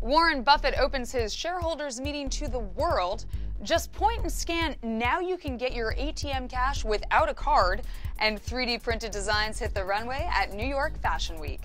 Warren Buffett opens his shareholders meeting to the world. Just point and scan, now you can get your ATM cash without a card. And 3D printed designs hit the runway at New York Fashion Week.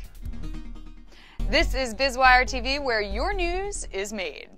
This is BizWire TV, where your news is made.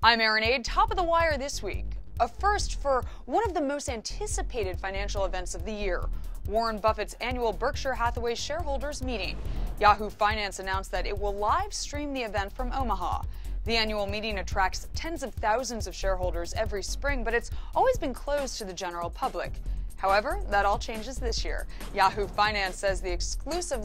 I'm Erin Ade, top of the wire this week. A first for one of the most anticipated financial events of the year Warren Buffett's annual Berkshire Hathaway shareholders meeting. Yahoo Finance announced that it will live stream the event from Omaha. The annual meeting attracts tens of thousands of shareholders every spring, but it's always been closed to the general public. However, that all changes this year. Yahoo Finance says the exclusive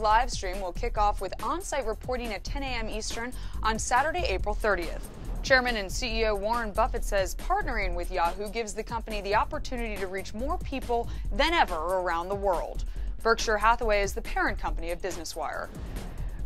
live stream will kick off with on site reporting at 10 a.m. Eastern on Saturday, April 30th. Chairman and CEO Warren Buffett says partnering with Yahoo gives the company the opportunity to reach more people than ever around the world. Berkshire Hathaway is the parent company of Business Wire.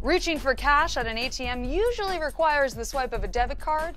Reaching for cash at an ATM usually requires the swipe of a debit card.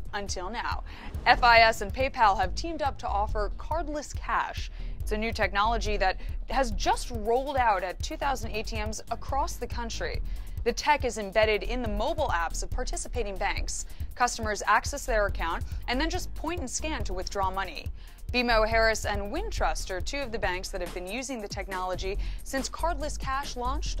Until now, FIS and PayPal have teamed up to offer cardless cash. It's a new technology that has just rolled out at 2,000 ATMs across the country. The tech is embedded in the mobile apps of participating banks. Customers access their account and then just point and scan to withdraw money. BMO Harris and Wintrust are two of the banks that have been using the technology since cardless cash launched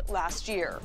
last year.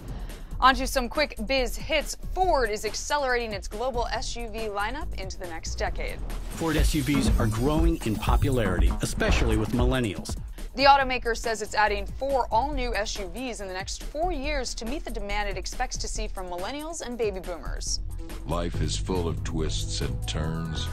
On to some quick biz hits. Ford is accelerating its global SUV lineup into the next decade. Ford SUVs are growing in popularity, especially with millennials. The automaker says it's adding four all new SUVs in the next four years to meet the demand it expects to see from millennials and baby boomers. Life is full of twists and turns,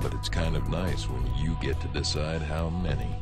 but it's kind of nice when you get to decide how many.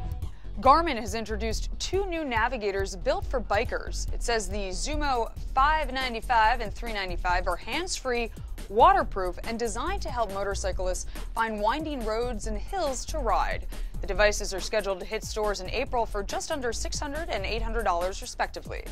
Garmin has introduced two new navigators built for bikers. It says the Zumo 595 and 395 are hands free, waterproof, and designed to help motorcyclists find winding roads and hills to ride. The devices are scheduled to hit stores in April for just under $600 and $800 respectively.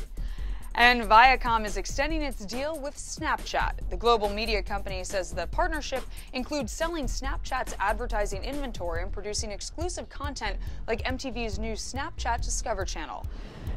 And Viacom is extending its deal with Snapchat. The global media company says the partnership includes selling Snapchat's advertising inventory and producing exclusive content like MTV's new Snapchat Discover channel.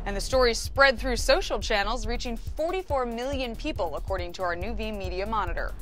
And the story spread through social channels, reaching 44 million people, according to our NUVI Media Monitor.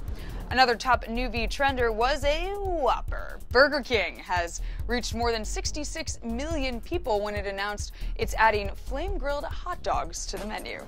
Another top NUVI trender was a Whopper. Burger King has reached more than 66 million people when it announced it's adding flame grilled hot dogs to the menu.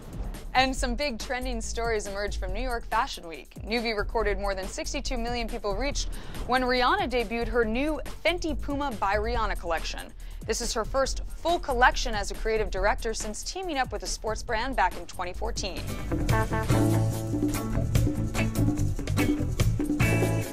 And some big trending stories emerged from New York Fashion Week. NUVI recorded more than 62 million people reached when Rihanna debuted her new Fenty Puma by Rihanna collection. This is her first full collection as a creative director since teaming up with a sports brand back in 2014.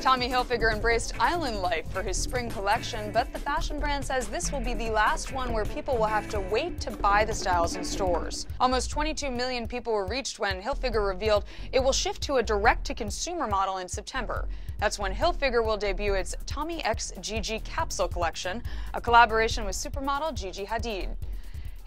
Tommy Hilfiger embraced island life for his spring collection, but the fashion brand says this will be the last one where people will have to wait to buy the styles in stores. Almost 22 million people were reached when Hilfiger revealed it will shift to a direct-to-consumer model in September. That's when Hilfiger will debut its Tommy X Gigi capsule collection, a collaboration with supermodel Gigi Hadid.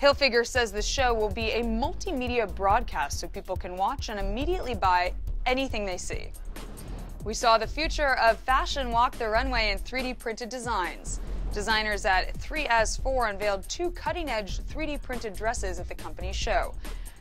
Hilfiger says the show will be a multimedia broadcast so people can watch and immediately buy anything they see. We saw the future of fashion walk the runway in 3D printed designs. Designers at threeASFOUR unveiled two cutting edge 3D printed dresses at the company's show.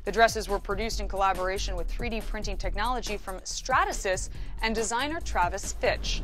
The dresses were produced in collaboration with 3D printing technology from Stratasys and designer Travis Fitch.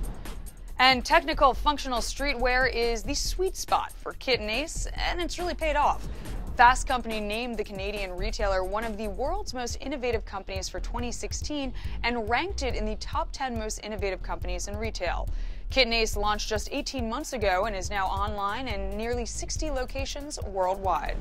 And technical functional streetwear is the sweet spot for Kit and Ace, and it's really paid off. Fast Company named the Canadian retailer one of the world's most innovative companies for 2016 and ranked it in the top 10 most innovative companies in retail. Kit Ace launched just 18 months ago and is now online in nearly 60 locations worldwide.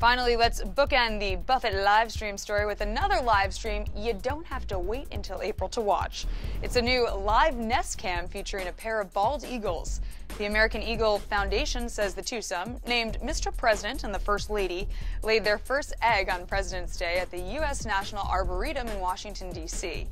Finally, let's bookend the Buffett live stream story with another live stream you don't have to wait until April to watch. It's a new live nest cam featuring a pair of bald eagles. The American Eagle Foundation says the twosome, named Mr. President and the First Lady, laid their first egg on President's Day at the U.S. National Arboretum in Washington, D.C.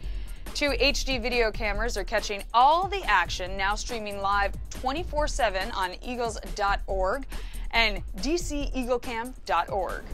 Two HD video cameras are catching all the action, now streaming live 24 7 on eagles.org and dceaglecam.org.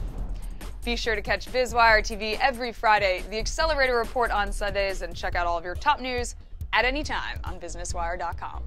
Be sure to catch BizWire TV every Friday, the Accelerator Report on Sundays, and check out all of your top news at any time on BusinessWire.com.